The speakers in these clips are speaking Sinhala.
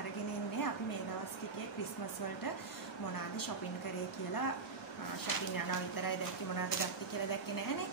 අරගෙන ඉන්නේ අපි මේ දවස් ටිකේ ක්‍රිස්මස් වලට මොනවාද shopping කරේ කියලා shopping යනවා විතරයි දැක්කේ මොනවාද ගත්තේ කියලා දැක්කේ නැහනේ.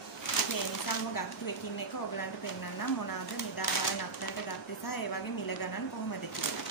ඒ නිසා මම ගත්තු එකින් එක ඔයගලන්ට පෙන්නන්නම් මොනවාද නිදාගාර නත්තලට ගත්තේ සහ ඒ වගේ මිල ගණන් කොහොමද කියලා.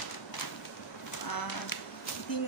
ඉතින්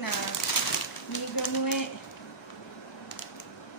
මීගමුවේ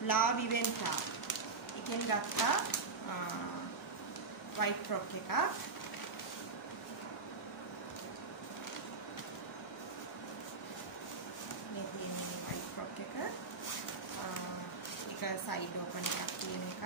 ලා විවෙන්ටා එකෙන් ගත්තා white frock එකක් මේ තියෙන්නේ white frock එක එක side open එකක්. තියෙන එකක්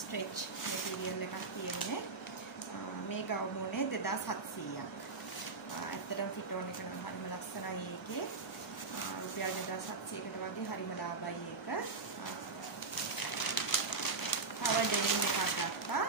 stretch material එකක් තියෙන්නේ. මේ ගවුමෝනේ 2700ක් ඇත්තටම ෆිට ඕන එක නම් හරිම ලස්සනයි ඒකේ. රුපියල් 2700කට වගේ හරිම ලාභයි ඒක. තව ඩෙනිම් එකක් ගත්තා.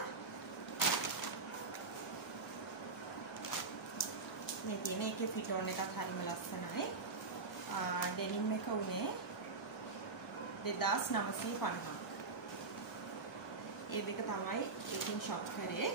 මේ තියෙන එකේ ෆිට ඕන එකක් හරිම ලස්සනයි. ඩෙනිම් එක උනේ. 2950ක් ඒ දෙක තමයි ඒකෙන් ෂොප් කරේ.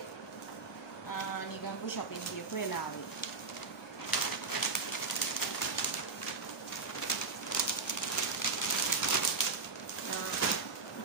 නිගම්පු shopping ගියපු වෙලාවේ.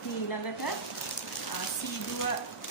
ඊළඟට සීදුව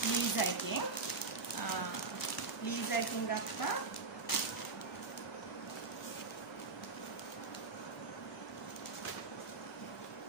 ලීසා එකෙන් ලීසා එකෙන් ගත්තා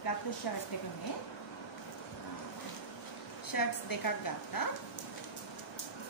ගත්ත ෂර්ට් එක මේ ෂර්ට්ස් දෙකක් ගත්තා.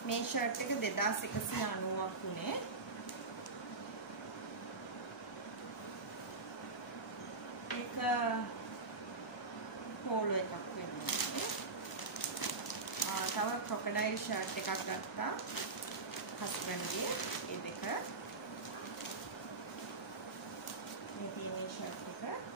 මේ ෂර්ට් එක 2190ක් උනේ එක පෝලෝ එකක් වෙනවා. ආ තව ක්‍රොකඩයිල් ෂර්ට් එකක් ගත්තා. හස්බන්ඩ්ගේ ඒ දෙක මේ තියෙන ෂර්ට් එක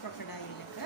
ක්‍රොකඩයිල් එක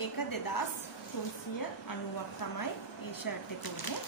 ඒක 2390ක් තමයි මේ ෂර්ට් එක උනේ.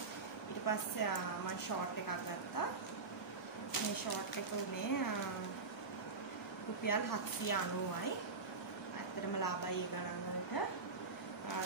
ඊට පස්සේ මම ෂෝට් එකක් ගත්තා. මේ ෂෝට් එක උනේ රුපියල් 790යි ඇත්තටම ලාභයි ගණන් වලට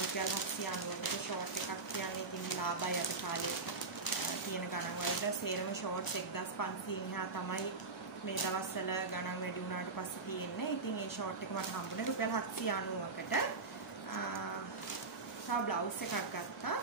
රුපියල් 790කට ෂෝට් එකක් කියන්නේ ඉතින් ලාභයි අද කාලේ තියෙන ගණන් වලට සේරම ෂෝට්ස් 1500 ඉහා තමයි මේ දවස්වල ගණන් වැඩි වුණාට පස්සේ තියෙන්නේ. ඉතින් ඒ ෂෝට් එක මට හම්බුනේ රුපියල් 790කට. තව බ්ලවුස් එකක් ගත්තා.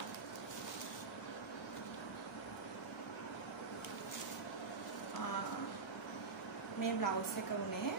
මේ බ්ලවුස් එක උනේ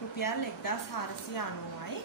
රුපියල් 1490යි.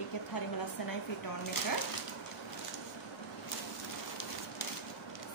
ඒකෙත් හරිම ලස්සනයි ෆිට ඔන් එක.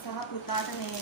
සහ පුතාට මේ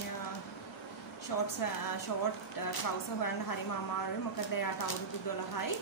ෂෝට්ස් ෂෝට් ට්‍රවුසර් හොයන්න හරිම අමාරුයි මොකද එයාට අවුරුදු 12යි.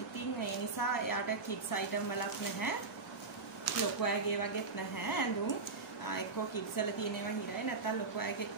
ඉතින් ඒ නිසා එයාට කිඩ්ස් අයිටම් වලක් නැහැ. ලොකු අයගේ වගේත් නැහැ ඇඳුම්. එක්කෝ කිඩ්ස් වල තියෙන ඒවා හිරයි නැත්නම් ලොකු අයගේ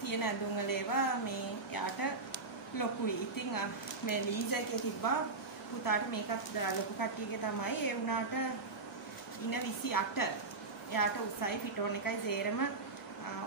තියෙන ඇඳුම් වල ඒවා මේ එයාට ලොකුයි. ඉතින් මේ ලීස් එකේ තිබ්බා පුතාට මේකත් ලොකු කට්ටියගේ තමයි. ඒ වුණාට ඉන 28. එයාට උසයි ෆිටෝන් එකයි සේරම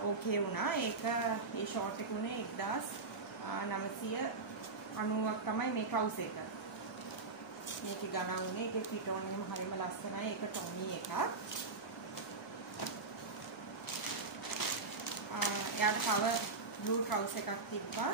ඕකේ වුණා. ඒක ඒ ෂෝට් එක උනේ 1990ක් තමයි මේ කවුස් එක. මේකේ ගණන් උනේ ඒකේ ෆිටෝන් එහෙම හරිම ලස්සනයි. ඒක ටොමි එකක්. එයාට තව බ්ලූ ට්‍රවුස් එකක් තිබ්බා.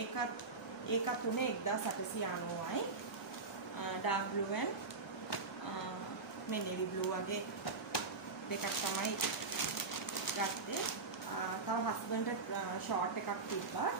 ඒකත් ඒකත් උනේ 1890යි. ඩාර්ක් බ්ලූ and මේ නෙවි බ්ලූ වගේ දෙකක් තමයි ගත්තේ. තව හස්බන්ඩ් ෂෝට් එකක් තිබ්බා.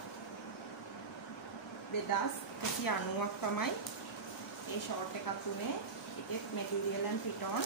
2190ක් තමයි ඒ ෂෝට් එකක් උනේ. ඒකෙත් මැටීරියල් and fit on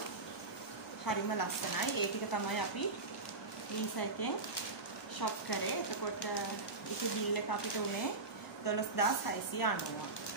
හරිම ලස්සනයි. ඒ ටික තමයි අපි වීසා එකෙන් ෂොප් කරේ. එතකොට ඒකේ බිල් එක අපිට උනේ 12690ක්.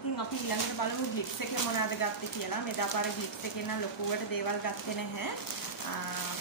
ඉතින් අපි ඊළඟට බලමු ග්ලිට්ස් එකේ මොනවද ගත්තේ කියලා. මෙදාපාර ග්ලිට්ස් එකේ නම් ලොකුවට දේවල් ගත්තේ නැහැ.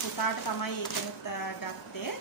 පුතාට තමයි ඒකෙනුත් ගත්තේ.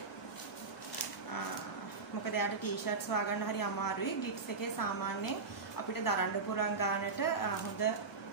මොකද එයාට ටී-ෂර්ට්ස් හොයාගන්න හරි අමාරුයි. ග්ලිට්ස් එකේ සාමාන්‍යයෙන් අපිට දරන්න පුරන් ගන්නට හොඳ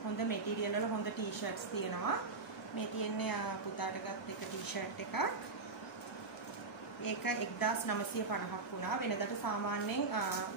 හොඳ මෙටීරියල් වල හොඳ ටී-ෂර්ට්ස් තියෙනවා. මේ තියෙන්නේ පුතාට ගත්ත එක ටී-ෂර්ට් එකක්. ඒක 1950ක් වුණා. වෙනදට සාමාන්‍යයෙන්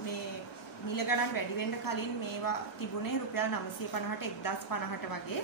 මේ මිල ගණන් වැඩි වෙන්න කලින් මේවා තිබුණේ රුපියල් 950ට 1050ට වගේ.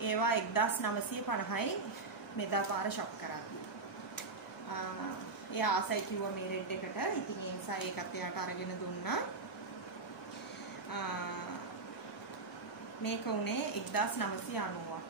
ඒවා 1950යි මෙදා පාර ෂොප් කරද්දී. එයා ආසයි කිව්වා මේ රෙඩ් එකට. ඉතින් ඒ නිසා ඒකත් එයාට අරගෙන දුන්නා. මේක උනේ 1990ක්.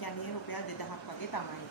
කියන්නේ රුපියල් 2000ක් වගේ තමයි.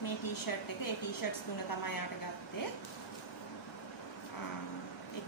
මේ ටී-ෂර්ට් එක ඒ ටී-ෂර්ට්ස් තුන තමයි යාට ගත්තේ.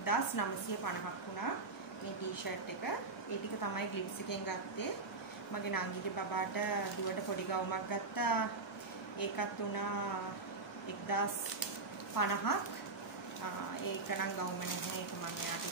1950ක් වුණා මේ ටී-ෂර්ට් එක. ඒ ටික තමයි ග්ලිට්ස් එකෙන් ගත්තේ. මගේ නංගිගේ බබාට දුවට පොඩි ගවුමක් ගත්තා. ඒකත් උනා 1050ක්. ඒක නම් ගවුම නැහැ. ඒක මම යාට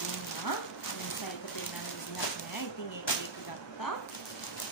දුන්නා. නිසා ඒක පෙන්නන්න විදිහක් නැහැ. ඉතින් ඒක ඒක ගත්තා.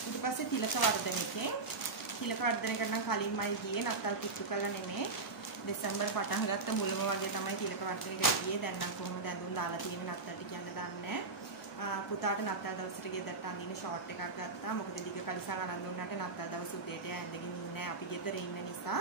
ඊට පස්සේ තිලක වර්ධනකෙන් තිලක වර්ධනකට නම් කලින්මයි ගියේ. නත්තල් කිට්ටු කළා නෙමේ. දෙසැම්බර් පටන් ගත්ත මුලම වගේ තමයි තිලක වර්ධනකට ගියේ. දැන් නම් කොහොමද ඇඳුම් දාලා තියෙන්නේ නත්තල්ට කියන්න දන්නේ පුතාට නත්තල් දවසට ගෙදරට අඳින ෂෝට් එකක් ගත්තා. මොකද දිග කලිසම් අරන් දුන්නාට නත්තල් දවස් උදේට ඇඳගෙන ඉන්නේ අපි ගෙදර ඉන්න නිසා.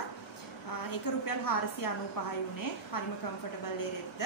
ඒක රුපියල් 495යි උනේ. හරිම කම්ෆර්ටබල් ඒ රෙද්ද.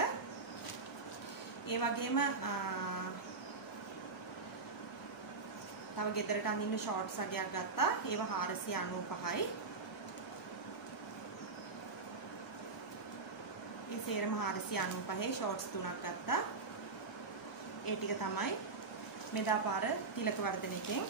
ඒ වගේම තව ගෙදරට අඳින්න ෂෝට්ස් වගේක් ගත්තා. ඒවා 495යි. ඒ සේරම 495 ෂෝට්ස් තුනක් ගත්තා. ඒ ටික තමයි මෙදා පාර තිලක වර්ධනයකින්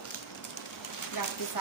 ගත්තේ සහ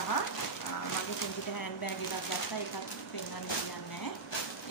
මගේ පුංචිට හෑන්ඩ් බෑග් එකක් ගත්තා. ඒකත් පෙන්වන්න දෙන්නේ නැහැ.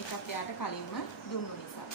ඒකත් එයාට කලින්ම දුන්නු නිසා.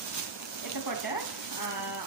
එතකොට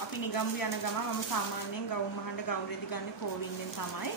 අපි නිගම්බු යන ගම මම සාමාන්‍යයෙන් ගවුම් මහන්න ගවුම් රෙදි ගන්න කෝවින්ෙන් තමයි.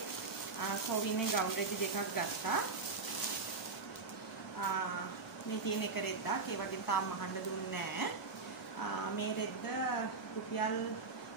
කෝවින්ෙන් ගවුම් රෙදි දෙකක් ගත්තා. මේ තියෙන එක රෙද්දක්. ඒ වගේ තාම මහන්න දුන්නේ නැහැ. මේ රෙද්ද රුපියල්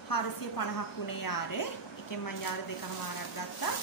450ක් වුණේ යාරේ. එකෙන් මම යාර දෙකමාරක් ගත්තා.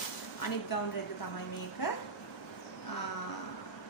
අනිත් ගවුම් රෙද්ද තමයි මේක.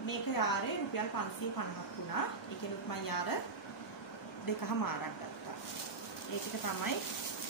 මේක යාරේ රුපියල් 550ක් වුණා. ඒකෙනුත් මම යාර දෙකමාරක් ගත්තා. ඒකට තමයි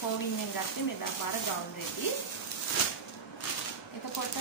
කෝවින්ෙන් ගත්තේ මෙදා පාර ගවුම් රෙදි. එතකොට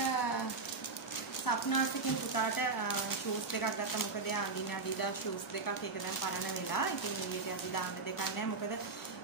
සප්නාසිකින් පුතාට ෂූස් දෙකක් ගත්තා මොකද එයා අඳින අඩිඩාස් ෂූස් දෙකක් ඒක දැන් පරණ වෙලා. ඉතින් ඊට අපි දාන්න දෙකක් නැහැ. මොකද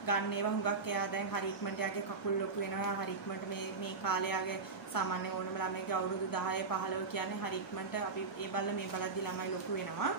ගන්න ඒවා හුඟක් එයා දැන් හරි ඉක්මනට යාගේ කකුල් ලොකු වෙනවා. හරි ඉක්මනට මේ මේ කාලේ යාගේ සාමාන්‍ය ඕනම ළමයිගේ අවුරුදු 10 15 කියන්නේ හරි ඉක්මනට අපි ඒ බල්ල මේ බලද්දි ළමයි ලොකු වෙනවා.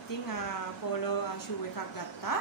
ඉතින් පෝලෝ ෂූ එකක් ගත්තා.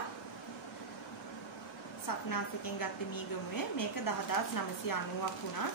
සප්නාසිකෙන් ගත්තේ මීගමුවේ. මේක 10990ක් වුණා.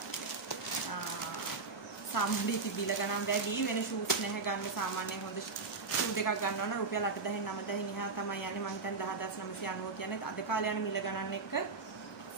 සාමාන්‍ය තිබිල ගණන් බැගී වෙන ෂූස් නැහැ ගන්න සාමාන්‍යයෙන් හොඳ ෂූ දෙකක් ගන්නවා නම් රුපියල් 8000 9000 ඉහා තමයි යන්නේ. මම හිතන්නේ 10990 කියන්නේ. අද කාලේ යන මිල ගණන් එක්ක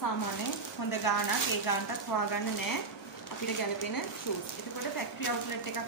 සාමාන්‍යයෙන් හොඳ ගාණක්. ඒ ගාණටත් හොයාගන්න නෑ. අපිට ගැලපෙන ෂූස්. එතකොට ෆැක්ටරි අවුට්ලට් එකක්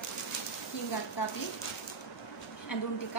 කින් ගත්තා අපි. ඇඳුම් ටිකක්.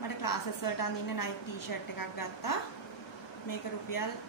මට ක්ලාසස් වලට අඳින්න නයිට් ටී-ෂර්ට් එකක් ගත්තා. මේක රුපියල්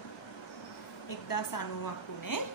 1090ක් උනේ.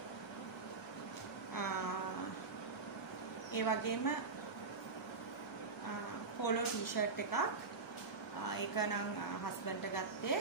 ඒ වගේම පෝලෝ ටී-ෂර්ට් එකක්. ඒක නම් හස්බන්ඩ්ට ගත්තේ.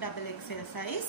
ඩබල් එක්සෙල් සයිස්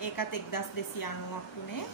ඒකත් 1290ක් වුණේ.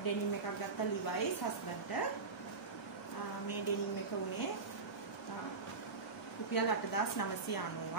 ඩෙනිම් එකක් ගත්තා ලිවයිස් හස්බන්ඩ්ට මේ ඩෙනිම් එක උනේ රුපියල් 8990ක්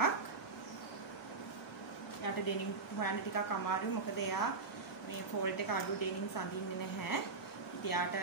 එයාට ඩෙනිම් හොයන්න ටිකක් අමාරුයි. මොකද එයා මේ ෆෝල්ඩ් එක අඩු ඩෙනිම් සඳින්නේ නැහැ. ඉතින් යාට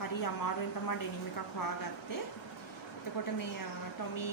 හරි අමාරුවෙන් තමයි ඩෙනිම් එකක් හොයාගත්තේ. එතකොට මේ ටොමි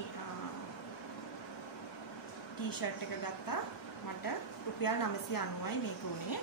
ටී-ෂර්ට් එක ගත්තා. මට රුපියල් 990යි මේක උනේ.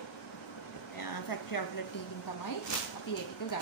ෆැක්ටරි අවුට්ලට් එකකින් තමයි අපි ඒක ගත්තේ.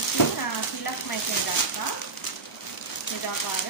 ඉතින් සිලක් මයිකෙන් ගත්තා. මෙදාකාර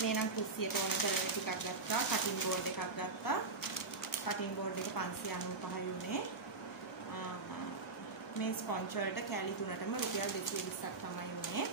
මේ නම් කුස්සියට ඕන කරන ටිකක් ගත්තා. කටින් බෝඩ් එකක් ගත්තා. කටින් බෝඩ් එක 595 උනේ. මේ ස්පොන්ජ් වලට කෑලි තුනටම රුපියල් 220ක් තමයි උනේ.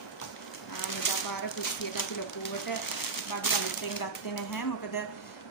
මෙදාපාර කුස්සියට අපි ලොකුවට බඩු අලුතෙන් ගත්තේ නැහැ. මොකද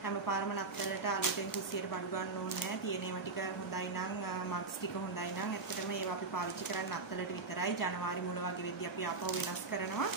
හැම පාරම නත්තලට අලුතෙන් කුස්සියට බඩු ගන්න ඕනේ නැහැ. තියෙන ඒවා ටික හොඳයි නම් මග්ස් ටික හොඳයි නම් ඇත්තටම ඒවා අපි පාවිච්චි කරන්නේ නත්තලට විතරයි. ජනවාරි මුල වගේ වෙද්දී අපි ආපහු වෙනස් කරනවා.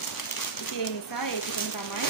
ඉතින් ඒ නිසා ඒ ටිකම තමයි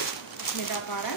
මෙදාපාර ඒ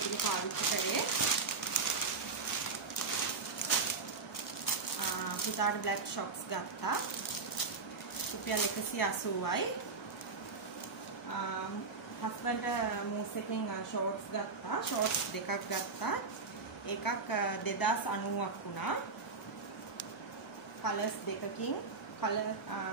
ටික පාවිච්චි කරේ. පුතාට බ්ලැක් ෂොක්ස් ගත්තා. රුපියල් 180යි. හස්බන්ඩ් මූස් එකෙන් ෂෝට්ස් ගත්තා. ෂෝට්ස් දෙකක් ගත්තා. එකක් 2090ක් වුණා. කලර්ස් දෙකකින් කලර්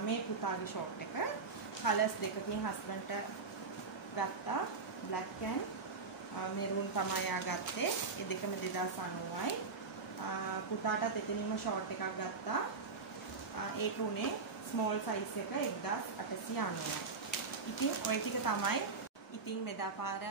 මේ පුතාගේ ෂෝට් එක කලර්ස් දෙකකින් හස්බන්ඩ්ට ගත්තා. බ්ලැක් ඇන් මෙරුන් තමයි යා ගත්තේ. ඒ දෙකම 2090යි. පුතාටත් එතනින්ම ෂෝට් එකක් ගත්තා. ඒක උනේ ස්මෝල් සයිස් එක 1890යි. ඉතින් ওই ටික තමයි ඉතින් මෙදා පාර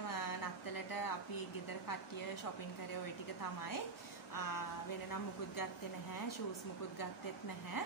නත්තලට අපි ගෙදර කට්ටිය shopping කරේ ওই ටික තමයි. වෙන නම් මුකුත් ගත්තේ නැහැ. shoes මුකුත් ගත්තෙත් නැහැ.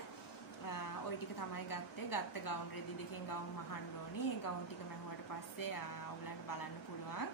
ওই ටික තමයි ගත්තේ. ගත්ත ගවුන් රෙදි දෙකෙන් ගවුන් මහන්න ඕනි. ඒ ගවුන් ටික මහුවට පස්සේ ඔයගලන්ට බලන්න පුළුවන්.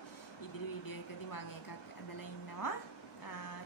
ඉදිරි වීඩියෝ එකදී මම එකක් ඇඳලා ඉන්නවා.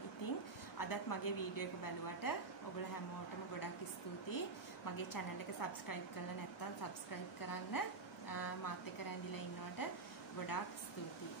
ඉතින් අදත් මගේ වීඩියෝ එක බැලුවට ඔයගොල්ලෝ හැමෝටම ගොඩක් ස්තුතියි. මගේ channel එක subscribe කරලා නැත්නම් subscribe කරන්න. මාත් එක්ක රැඳිලා ඉන්නවට ගොඩාක් ස්තුතියි.